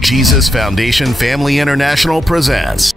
Jesus Foundation Family International presents.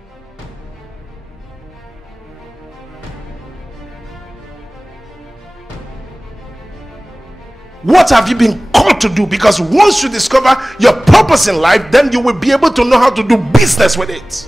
What have you been called to do? Because once you discover your purpose in life, then you will be able to know how to do business with it.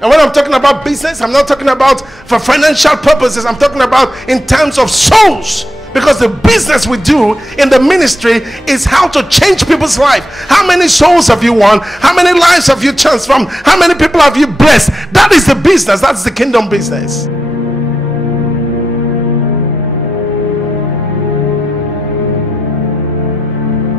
And when I'm talking about business, I'm not talking about for financial purposes, I'm talking about in terms of souls. Because the business we do in the ministry is how to change people's life. How many souls have you won? How many lives have you transformed? How many people have you blessed? That is the business, that's the kingdom business.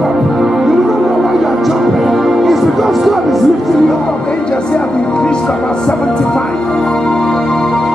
You not know why you are jumping. It's because God is lifting you up. Angels here have increased about 75.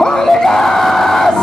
Holy Ghost!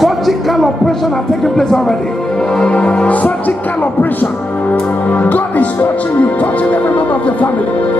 Surgical operation are taking place already. Surgical operation. God is touching you, touching every member of your family.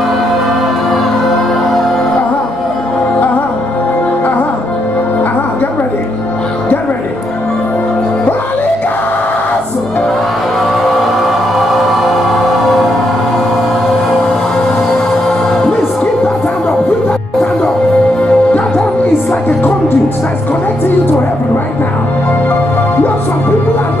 Like a conduit that's connecting you to heaven right now. Now, some people are